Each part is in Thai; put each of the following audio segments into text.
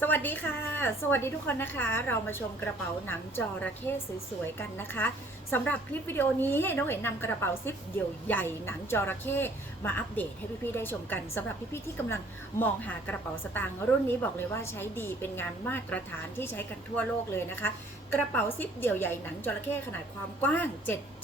สวัสดีค่ะ สวัสดีทุกคนนะคะ เรามาชมกระเป๋าหนังจระเข้สวยๆกันนะคะสำหรับคลิปวิดีโอนี้น้องเอ๋นำกระเป๋าซิปเดี่ยวใหญ่หนังจระเข้มาอัปเดตให้พี่ๆได้ชมกันสำหรับพี่ๆที่กำลังมองหากระเป๋าสตางค์รุ่นนี้บอกเลยว่าใช้ดีเป็นงานมาตรฐานที่ใช้กันทั่วโลกเลยนะคะ กระเป๋าซิปเดี่ยวใหญ่หนังจระเข้ขนาดความกว้าง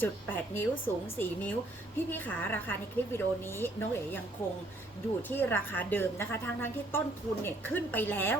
7.8 นิ้วสูง 4 นิ้ว พี่พี่ขาราคาในคลิปวิดีโอนี้ น้องเอ๋ยังคงอยู่ที่ราคาเดิมนะคะทั้งๆที่ต้นทุนเนี่ยขึ้นไปแล้ว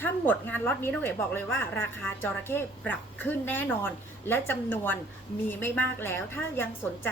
ถ้าหมดงานล็อตนี้น้องเอ๋บอกเลยว่า ราคาจระเข้ปรับขึ้นแน่นอน และจำนวนมีไม่มากแล้ว ถ้ายังสนใจ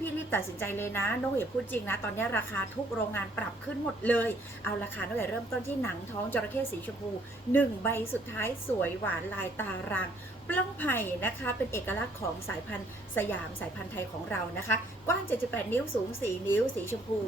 พี่ๆรีบตัดสินใจเลยนะน้องเอ๋พูดจริงนะ ตอนนี้ราคาทุกโรงงานปรับขึ้นหมดเลย เอาราคาน้องเอ๋เริ่มต้นที่หนังท้องจระเข้สีชมพูหนึ่งใบสุดท้ายสวยหวานลายตาราง ปล้องไผ่นะคะ เป็นเอกลักษณ์ของสายพันธุ์สยามสายพันธุ์ไทยของเรานะคะ กว้าง 78 นิ้วสูง 4 นิ้ว สีชมพู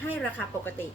ให้ราคาปกติ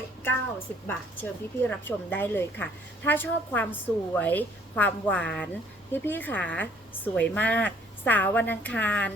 1,290 บาท เชิญพี่ๆรับชมได้เลยค่ะ ถ้าชอบความสวย ความหวาน พี่ๆขาสวยมาก สาววันอังคาร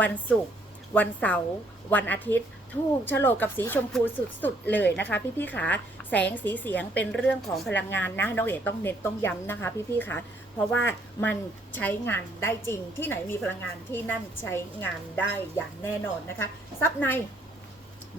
วันศุกร์วันเสาร์วันอาทิตย์ถูกฉลกกับสีชมพูสุดๆเลยนะคะ พี่ๆขาแสงสีเสียงเป็นเรื่องของพลังงานนะน้องเอ๋ต้องเน้นต้องย้ำนะคะ พี่ๆขา เพราะว่ามันใช้งานได้จริงที่ไหนมีพลังงานที่นั่นใช้งานได้อย่างแน่นอนนะคะ ซับใน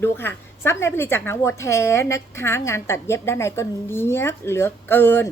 ดูค่ะซับในผลิตจากหนังวัวแท้นะคะงานตัดเย็บด้านในก็เนี้ยบเหลือเกิน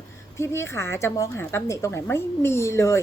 พี่ๆขาจะมองหาตำหนิตรงไหนไม่มีเลย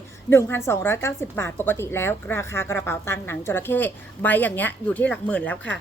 1,290 บาทปกติแล้วราคากระเป๋าตังค์หนังจระเข้ใบอย่างเงี้ยอยู่ที่หลักหมื่นแล้วค่ะ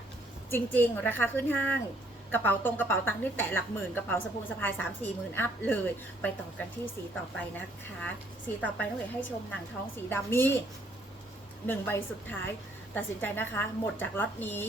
จริง ๆ ราคาขึ้นห้าง กระเป๋าตรงกระเป๋าตังค์นี่แตะหลักหมื่นกระเป๋าสะพงสะพาย3 4หมื่นอัพเลย ไปต่อกันที่สีต่อไปนะคะ สีต่อไปน้องเอกให้ชมหนังท้องสีดำมีหนึ่งใบสุดท้าย ตัดสินใจนะคะ หมดจากล็อตนี้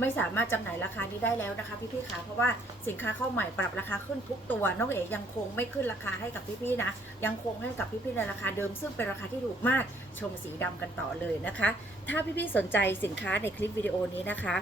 ไม่สามารถจำหน่ายราคานี้ได้แล้วนะคะพี่ๆขาเพราะว่าสินค้าเข้าใหม่ปรับราคาขึ้นทุกตัวน้องเอ๋ยังคงไม่ขึ้นราคาให้กับพี่ๆนะ ยังคงให้กับพี่ๆในราคาเดิม ซึ่งเป็นราคาที่ถูกมากชมสีดำกันต่อเลยนะคะ ถ้าพี่ๆสนใจสินค้าในคลิปวิดีโอนี้นะคะ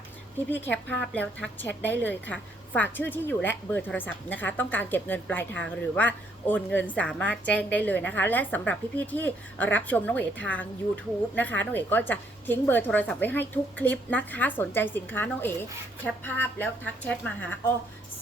พี่ๆแคปภาพแล้วทักแชทได้เลยค่ะ ฝากชื่อที่อยู่และเบอร์โทรศัพท์นะคะ ต้องการเก็บเงินปลายทางหรือว่า โอนเงินสามารถแจ้งได้เลยนะคะ และสำหรับพี่ๆที่รับชมน้องเอ๋ทาง YouTube นะคะน้องเอ๋ก็จะทิ้งเบอร์โทรศัพท์ไว้ให้ทุกคลิปนะคะ สนใจสินค้าน้องเอ๋แคปภาพแล้วทักแชทมาหาอ๋อ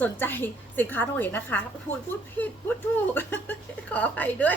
สนใจสินค้าน้องเอ๋นะคะพูดพูดผิดพูดถูก ขออภัยด้วย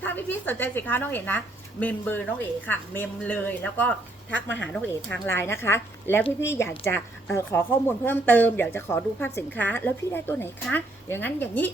ถ้าพี่ๆสนใจสินค้าน้องเอ๋นะเมมเบอร์น้องเอ๋ค่ะ เมมเลยแล้วก็ทักมาหาน้องเอ๋ทางไลน์นะคะ แล้วพี่ๆอยากจะออขอข้อมูลเพิ่มเติม อยากจะขอดูภาพสินค้า แล้วพี่ได้ตัวไหนคะ อย่างนั้นอย่างนี้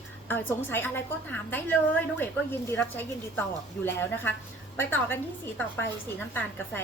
สงสัยอะไรก็ถามได้เลยน้องเอ๋ก็ยินดีรับใช้ยินดีตอบอยู่แล้วนะคะ ไปต่อกันที่สีต่อไปสีน้ำตาลกาแฟ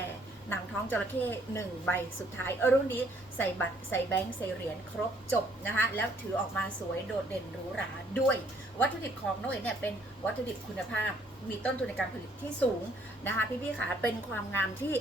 หนังท้องจระเข้หนึ่งใบสุดท้าย เออรุ่นนี้ใส่บัตรใส่แบงค์ใส่เหรียญครบจบนะคะ แล้วถือออกมาสวยโดดเด่นหรูหราด้วย วัตถุดิบของน้องเอ๋เนี่ยเป็นวัตถุดิบคุณภาพ มีต้นทุนในการผลิตที่สูงนะคะ พี่พี่ๆขาเป็นความงามที่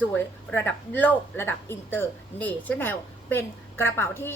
สวยระดับโลกระดับอินเตอร์เนชั่นแนลเป็นกระเป๋าที่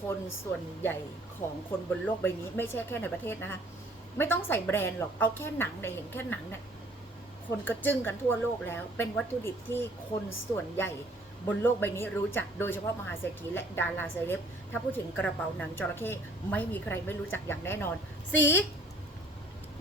คนส่วนใหญ่ ของคนบนโลกใบนี้ ไม่ใช่แค่ในประเทศนะคะ ไม่ต้องใส่แบรนด์หรอกเอาแค่หนังเนี่ยเห็นแค่หนังเนี่ยคนก็จึ้งกันทั่วโลกแล้ว เป็นวัตถุดิบที่คนส่วนใหญ่บนโลกใบนี้รู้จักโดยเฉพาะมหาเศรษฐีและดาราเซเลบถ้าพูดถึงกระเป๋าหนังจระเข้ไม่มีใครไม่รู้จักอย่างแน่นอน สี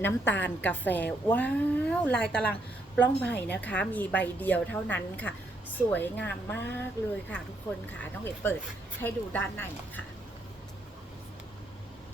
น้ำตาลกาแฟ ว้าว ลายตารางปล้องไผ่นะคะ มีใบเดียวเท่านั้นค่ะ สวยงามมากเลยค่ะทุกคนค่ะน้องเอ๋เปิดให้ดูด้านในค่ะ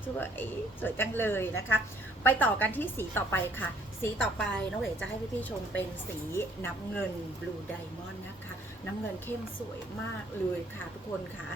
สวยสวยจังเลยนะคะ ไปต่อกันที่สีต่อไปค่ะ สีต่อไปน้องเอ๋จะให้พี่ๆชมเป็นสีน้ำเงินบลูไดมอนด์นะคะ น้ำเงินเข้มสวยมากเลยค่ะทุกคนค่ะ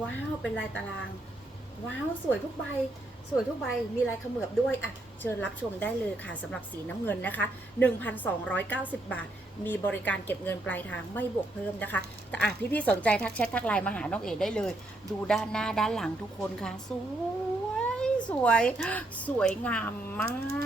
ว้าวเป็นลายตาราง ว้าวสวยทุกใบสวยทุกใบ มีลายเขมือบด้วย อะ เชิญรับชมได้เลยค่ะสำหรับสีน้ำเงินนะคะ 1,290 บาท มีบริการเก็บเงินปลายทางไม่บวกเพิ่มนะคะ แต่อะ พี่ๆสนใจทักแชททักไลน์มาหาน้องเอ๋ได้เลย ดูด้านหน้าด้านหลังทุกคนค่ะ สวย สวย สวยงามม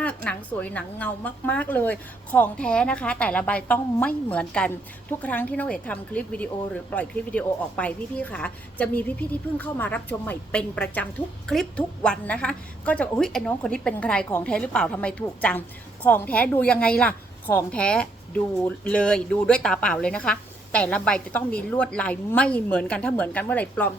าก หนังสวยหนังเงามาก ๆเลย ของแท้นะคะ แต่ละใบต้องไม่เหมือนกัน ทุกครั้งที่น้องเอ๋ทำคลิปวิดีโอหรือปล่อยคลิปวิดีโอออกไปพี่ๆค่ะ จะมีพี่ๆที่เพิ่งเข้ามารับชมใหม่เป็นประจำทุกคลิปทุกวันนะคะ ก็จะอุ้ยไอ้น้องคนนี้เป็นใครของแท้หรือเปล่าทำไมถูกจัง ของแท้ดูยังไงล่ะ ของแท้ดูเลยดูด้วยตาเปล่าเลยนะคะ แต่ละใบจะต้องมีลวดลายไม่เหมือนกันถ้าเหมือนกันเมื่อไหร่ปลอม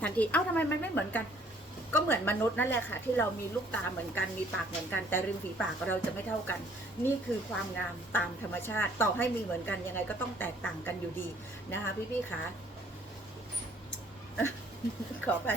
ทันทีเอ้าทำไมมันไม่เหมือนกัน ก็เหมือนมนุษย์นั่นแหละค่ะ ที่เรามีลูกตาเหมือนกันมีปากเหมือนกัน แต่ริมฝีปากเราจะไม่เท่ากัน นี่คือความงามตามธรรมชาติ ต่อให้มีเหมือนกันยังไงก็ต้องแตกต่างกันอยู่ดีนะคะ พี่ๆคะขอไป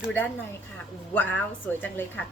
ดูด้านในค่ะ ว้าวสวยจังเลยค่ะ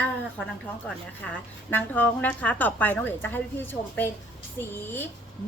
อ่าขอนางท้องก่อนนะคะ นางท้องนะคะ ต่อไปน้องเอ๋จะให้พี่ๆชมเป็นสี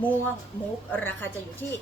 ม่วงมุกราคาจะอยู่ที่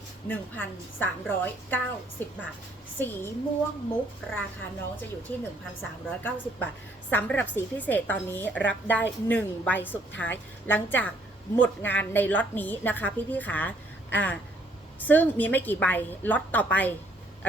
1,390 บาท สีม่วงมุกราคาน้องจะอยู่ที่ 1,390 บาทสำหรับสีพิเศษตอนนี้รับได้ 1 ใบสุดท้าย หลังจากหมดงานในล็อตนี้นะคะพี่ๆขาอ่าซึ่งมีไม่กี่ใบล็อตต่อไป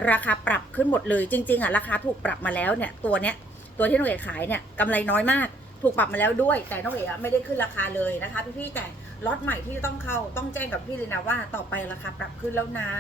ราคาปรับขึ้นหมดเลยจริง ๆอะราคาถูกปรับมาแล้วเนี่ยตัวเนี้ยตัวที่น้องเอ๋ขายเนี่ยกำไรน้อยมาก ถูกปรับมาแล้วด้วย แต่น้องเอ๋ไม่ได้ขึ้นราคาเลยนะคะพี่ๆแต่ ล็อตใหม่ที่ต้องเข้าต้องแจ้งกับพี่เลยนะว่าต่อไปราคาปรับขึ้นแล้วนะ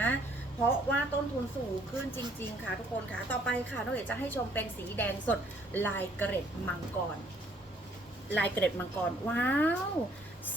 เพราะว่าต้นทุนสูงขึ้นจริง ๆ ค่ะทุกคนค่ะ ต่อไปค่ะน้องเอ๋จะให้ชมเป็นสีแดงสดลายเกร็ดมังกร ลายเกร็ดมังกร ว้าว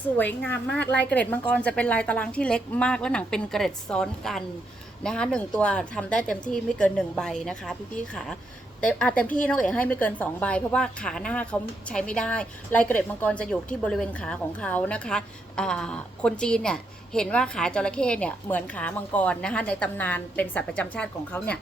สวยงามมากลายเกร็ดมังกรจะเป็นลายตารางที่เล็กมากและหนังเป็นเกร็ดซ้อนกันนะคะหนึ่งตัวทำได้เต็มที่ไม่เกินหนึ่งใบนะคะพี่ๆขา เต็มอะเต็มที่น้องเอ๋ให้ไม่เกิน2ใบเพราะว่าขาหน้าเขาใช้ไม่ได้ลายเกร็ดมังกรจะอยู่ที่บริเวณขาของเขานะคะอ่าคนจีนเนี่ยเห็นว่าขาจระเข้เนี่ยเหมือนขามังกรนะคะในตำนานเป็นสัตว์ประจำชาติของเขาเนี่ย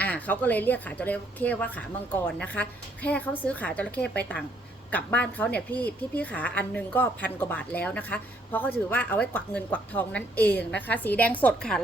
อ่าเขาก็เลยเรียกขาจระเข้ว่าขามังกรนะคะ แค่เขาซื้อขาจระเข้ไปต่างกลับบ้านเขาเนี่ยพี่พี่พี่ขาอันหนึงก็พันกว่าบาทแล้วนะคะ เพราะเขาถือว่าเอาไว้กวักเงินกวักทองนั่นเองนะคะ สีแดงสดค่ะ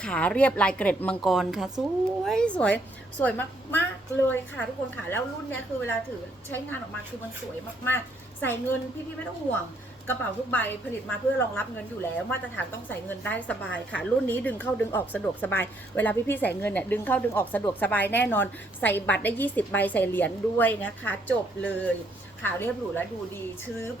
ขาเรียบลายเกร็ดมังกรค่ะ สวยสวยสวยมากๆ เลยค่ะทุกคนค่ะแล้วรุ่นเนี้ยคือเวลาถือใช้งานออกมาคือมันสวยมากๆ ใส่เงินพี่ๆไม่ต้องห่วง กระเป๋าทุกใบผลิตมาเพื่อรองรับเงินอยู่แล้ว มาตรฐานต้องใส่เงินได้สบายค่ะ รุ่นนี้ดึงเข้าดึงออกสะดวกสบาย เวลาพี่ๆใส่เงินเนี่ยดึงเข้าดึงออกสะดวกสบายแน่นอน ใส่บัตรได้ 20 ใบใส่เหรียญด้วยนะคะ จบเลยข่าวเรียบหรูและดูดีซื้อเ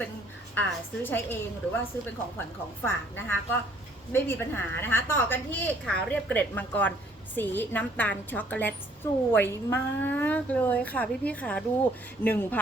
ป็นซื้อใช้เองหรือว่าซื้อเป็นของขวัญของฝากนะคะ ก็ไม่มีปัญหานะคะ ต่อกันที่ขาวเรียบเกร็ดมังกร สีน้ำตาลช็อกโกแลตสวยมากเลยค่ะ พี่ๆขาดู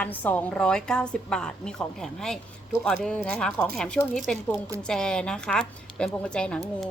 1,290 บาท มีของแถมให้ทุกออเดอร์นะคะ ของแถมช่วงนี้เป็นพวงกุญแจนะคะ เป็นพวงกุญแจหนังงู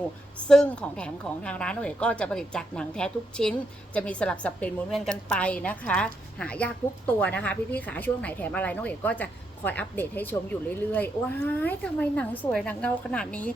ซึ่งของแถมของทางร้านโอเอ๋ก็จะผลิตจากหนังแท้ทุกชิ้น จะมีสลับสับเปลี่ยนหมุนเวียนกันไปนะคะ หายากทุกตัวนะคะ พี่ๆขาช่วงไหนแถมอะไรน้องเอ๋ก็จะ คอยอัปเดตให้ชมอยู่เรื่อยๆ ว้ายทำไมหนังสวยหนังเงาขนาดนี้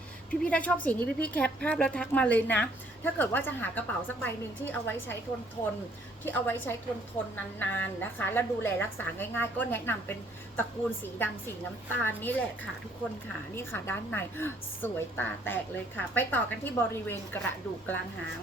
พี่ๆ ถ้าชอบสีนี้พี่ๆ แคปภาพแล้วทักมาเลยนะ ถ้าเกิดว่าจะหากระเป๋าสักใบหนึ่งที่เอาไว้ใช้ทนทน ที่เอาไว้ใช้ทนทนนานๆนะคะ แล้วดูแลรักษาง่ายๆ ก็แนะนำเป็นตระกูลสีดำสีน้ำตาลนี่แหละค่ะ ทุกคนค่ะ นี่ค่ะด้านใน สวยตาแตกเลยค่ะ ไปต่อกันที่บริเวณกระดูกกลางหาง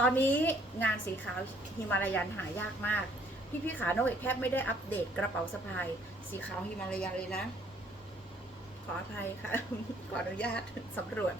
ตอนนี้งานสีขาวฮิมาลายันหายากมากพี่พี่ๆขาโน้ยแทบไม่ได้อัปเดตกระเป๋าสะพาย สีขาวฮิมาลายันเลยนะ ขออภัยค่ะ ขออนุญาตสำรวจ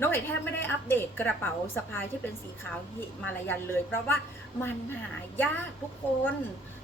น้องเอ๋แทบไม่ได้อัปเดตกระเป๋าสะพายที่เป็นสีขาวหิมาลายันเลย เพราะว่ามันหายากทุกคน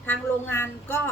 ทางโรงงานก็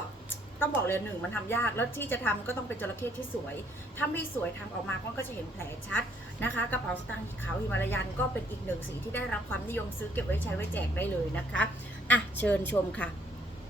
ต้องบอกเลยหนึ่งมันทำยากแล้วที่จะทำก็ต้องเป็นจระเข้ที่สวย ถ้าไม่สวยทำออกมาก็จะเห็นแผลชัดนะคะ กระเป๋าสตางค์ขาวหิมาลายันก็เป็นอีกหนึ่งสีที่ได้รับความนิยมซื้อเก็บไว้ใช้ไว้แจกได้เลยนะคะอะเชิญชมค่ะ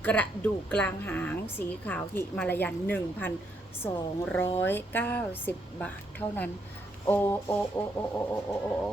กระดูกกลางหางสีขาวหิมาลายัน 1,290 บาทเท่านั้น โอโอโอโอโอโอโอโอโอ้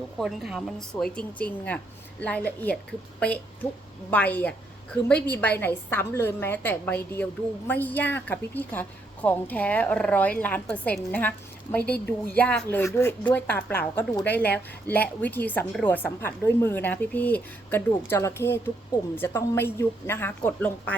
ทุกคนค่ะมันสวยจริง ๆอะรายละเอียดคือเป๊ะทุกใบอะคือไม่มีใบไหนซ้ำเลยแม้แต่ใบเดียวดูไม่ยากค่ะพี่ๆค่ะ ของแท้ร้อยล้านเปอร์เซ็นต์นะคะไม่ได้ดูยากเลยด้วยด้วยตาเปล่าก็ดูได้แล้ว และวิธีสำรวจสัมผัสด้วยมือนะพี่ๆกระดูกจระเข้ทุกปุ่มจะต้องไม่ยุบนะคะ กดลงไป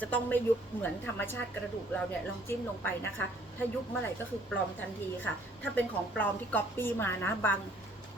จะต้องไม่ยุบเหมือนธรรมชาติกระดูกเราเนี่ยลองจิ้มลงไปนะคะ ถ้ายุบเมื่อไหร่ก็คือปลอมทันทีค่ะ ถ้าเป็นของปลอมที่ก๊อปปี้มานะบาง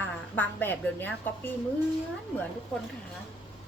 อ่าบางแบบเดี๋ยวนี้ก๊อปปี้เหมือนเหมือนทุกคนค่ะ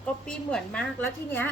ก๊อปปี้เหมือนมากแล้วทีเนี้ย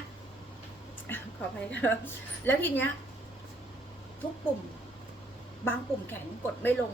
ขออภัยค่ะแล้วทีเนี้ย ทุกปุ่ม บางปุ่มแข็งกดไม่ลง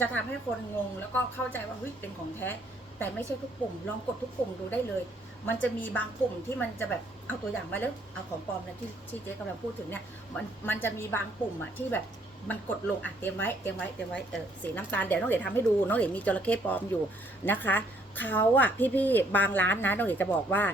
จะทำให้คนงง แล้วก็เข้าใจว่าเฮ้ยเป็นของแท้ แต่ไม่ใช่ทุกปุ่ม ลองกดทุกปุ่มดูได้เลย มันจะมีบางปุ่มที่มันจะแบบเอาตัวอย่างมาแล้วเอาของปลอมนะที่ที่เจ๊กำลังพูดถึงเนี่ยมันมันจะมีบางปุ่มอะที่แบบมันกดลงอะเตรียมไว้เตรียมไว้เตรียมไว้เออสีน้ำตาลเดี๋ยวน้องเอ๋ทำให้ดูน้องเอ๋มีจระเข้ปลอมอยู่นะคะเขาอะพี่ๆบางร้านนะน้องเอ๋จะบอกว่า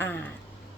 อ่า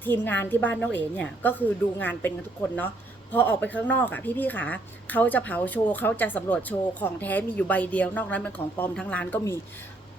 ทีมงานที่บ้านน้องเอ๋เนี่ยก็คือดูงานเป็นกันทุกคนเนาะ พอออกไปข้างนอกอะพี่ๆขาเขาจะเผาโชว์เขาจะสำรวจโชว์ของแท้มีอยู่ใบเดียวนอกนั้นเป็นของปลอมทั้งร้านก็มี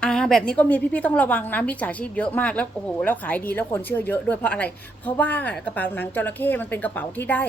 อ่าแบบนี้ก็มีพี่ๆต้องระวังนะมิจฉาชีพเยอะมากแล้วโอ้โหแล้วขายดีแล้วคนเชื่อเยอะด้วยเพราะอะไร เพราะว่ากระเป๋าหนังจระเข้มันเป็นกระเป๋าที่ได้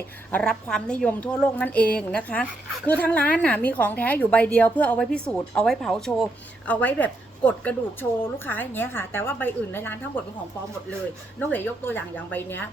รับความนิยมทั่วโลกนั่นเองนะคะ คือทั้งร้านน่ะมีของแท้อยู่ใบเดียวเพื่อเอาไว้พิสูจน์เอาไว้เผาโชว์เอาไว้แบบกดกระดูกโชว์ลูกค้าอย่างเงี้ยค่ะ แต่ว่าใบอื่นในร้านทั้งหมดเป็นของปลอมหมดเลยน้องเอ๋ยกตัวอย่างอย่างใบเนี้ย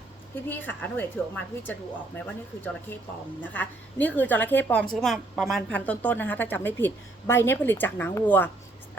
พี่ๆค่ะน้องเอ๋ถือออกมาพี่จะดูออกไหมว่านี่คือจระเข้ปลอมนะคะ นี่คือจระเข้ปลอมซื้อมาประมาณพันต้นๆนะคะ ถ้าจำไม่ผิดใบนี้ผลิตจากหนังวัว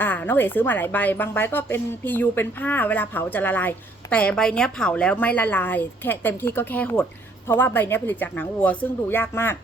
อ่าน้องเอ๋ซื้อมาหลายใบบางใบก็เป็น PU เป็นผ้าเวลาเผาจะละลาย แต่ใบเนี้ยเผาแล้วไม่ละลาย แค่เต็มที่ก็แค่หด เพราะว่าใบเนี้ยผลิตจากหนังวัว ซึ่งดูยากมาก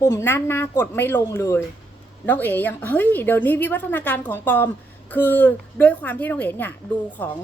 ปุ่มหน้าหน้ากดไม่ลงเลยน้องเอ๋ยังเฮ้ยเดี๋ยวนี้วิวัฒนาการของปลอม คือด้วยความที่น้องเอ๋เนี่ยดูของ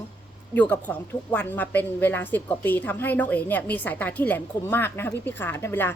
อยู่กับของทุกวันมาเป็นเวลาสิบกว่าปีทำให้น้องเอ๋เนี่ยมีสายตาที่แหลมคมมากนะคะพี่พี่ขาในเวลา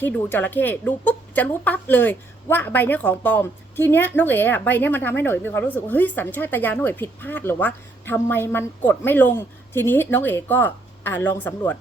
ที่ดูจระเข้ดูปุ๊บจะรู้ปั๊บเลยว่าใบเนี้ยของปลอม ทีเนี้ยน้องเอ๋อะใบเนี้ยมันทำให้หน่อยมีความรู้สึกว่าเฮ้ยสัญชาตญาณน้องเอ๋ผิดพลาดหรือว่าทำไมมันกดไม่ลง ทีนี้น้องเอ๋ก็อ่าลองสำรวจ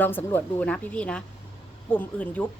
ลองสำรวจดูนะพี่ๆนะ ปุ่มอื่นยุบ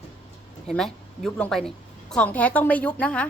เห็นไหมยุบลงไปนี่ของแท้ต้องไม่ยุบนะคะ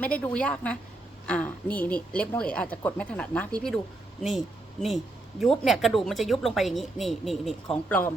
ไม่ได้ดูยากนะ อ่า นี่นี่เล็บน้องเอ๋อาจจะกดไม่ถนัดนะพี่พี่ดูนี่ นี่ยุบเนี่ยกระดูกมันจะยุบลงไปอย่างนี้นี่นี่นี่ของปลอม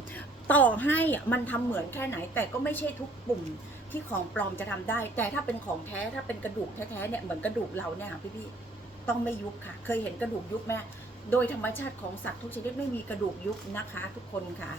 ต่อให้มันทำเหมือนแค่ไหน แต่ก็ไม่ใช่ทุกปุ่มที่ของปลอมจะทำได้ แต่ถ้าเป็นของแท้ถ้าเป็นกระดูกแท้ๆเนี่ยเหมือนกระดูกเราเนี่ยค่ะพี่พี่ๆต้องไม่ยุบค่ะ เคยเห็นกระดูกยุบไหมโดยธรรมชาติของสัตว์ทุกชนิดไม่มีกระดูกยุบนะคะ ทุกคนค่ะ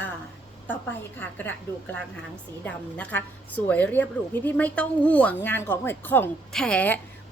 อ่าต่อไปค่ะกระดูกกลางหางสีดำนะคะ สวยเรียบหรูพี่ๆไม่ต้องห่วงงานของของแท้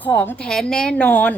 ของแท้แน่นอน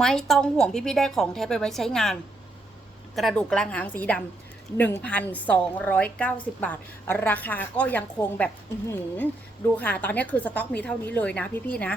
ไม่ต้องห่วงพี่ๆได้ของแท้ไปไว้ใช้งาน กระดูกกลางหางสีดำ1,290 บาท ราคาก็ยังคงแบบหืดูค่ะ ตอนนี้คือสต็อกมีเท่านี้เลยนะพี่ๆนะ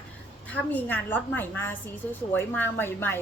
ถ้ามีงานล็อตใหม่มาสีสวยๆ มาใหม่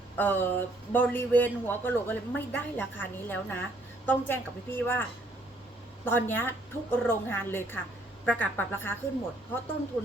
ๆบริเวณหัวกะโหลกอะไรไม่ได้ราคานี้แล้วนะ ต้องแจ้งกับพี่ๆว่า ตอนนี้ทุกโรงงานเลยค่ะ ประกาศปรับราคาขึ้นหมด เพราะต้นทุน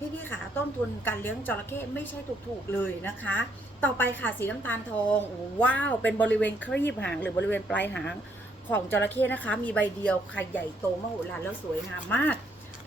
พี่ๆค่ะต้นทุนการเลี้ยงจระเข้ไม่ใช่ถูกๆเลยนะคะ ต่อไปค่ะสีน้ำตาลทองว้าวเป็นบริเวณครีบหางหรือบริเวณปลายหางของจระเข้นะคะ มีใบเดียวค่ะใหญ่โตมโหฬารแล้วสวยงามมาก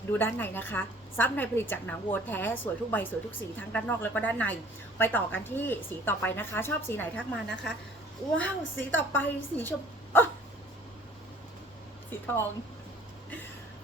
ดูด้านในนะคะซับในผลิตจากหนังวัวแท้สวยทุกใบสวยทุกสีทั้งด้านนอกแล้วก็ด้านใน ไปต่อกันที่สีต่อไปนะคะ ชอบสีไหนทักมานะคะ ว้าว สีต่อไปสีชมสีทอง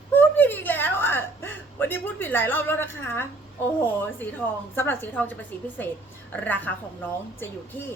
พูดผิดอีกแล้วอะ วันนี้พูดผิดหลายรอบแล้วนะคะ โอ้โห สีทองสำหรับสีทองจะเป็นสีพิเศษ ราคาของน้องจะอยู่ที่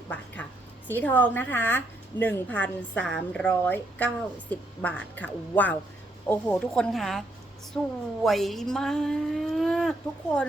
1,390 บาทค่ะ สีทองนะคะ 1,390 บาทค่ะ ว้าว โอ้โห ทุกคนคะ สวยมาก ทุกคน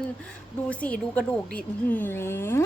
ดูสิดูกระดูกดิหือ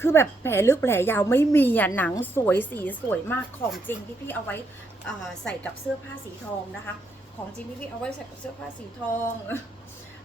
คือแบบแผลลึกแผลยาวไม่มีอะหนังสวยสีสวยมากของจริงที่พี่เอาไว้ ใส่กับเสื้อผ้าสีทองนะคะ ของจริงที่พี่เอาไว้ใส่กับเสื้อผ้าสีทอง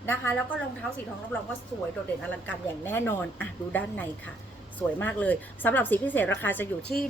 นะคะ แล้วก็รองเท้าสีทองรับรองว่าสวยโดดเด่นอลังการอย่างแน่นอนอะดูด้านในค่ะ สวยมากเลยสำหรับสีพิเศษราคาจะอยู่ที่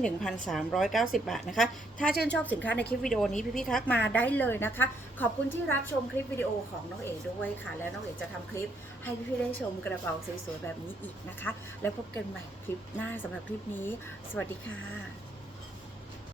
1,390 บาทนะคะ ถ้าชื่นชอบสินค้าในคลิปวิดีโอนี้พี่ๆทักมาได้เลยนะคะ ขอบคุณที่รับชมคลิปวิดีโอของน้องเอ๋ด้วยค่ะ แล้วน้องเอ๋จะทำคลิปให้พี่ๆได้ชมกระเป๋าสวยๆแบบนี้อีกนะคะ แล้วพบกันใหม่คลิปหน้าสำหรับคลิปนี้ สวัสดีค่ะ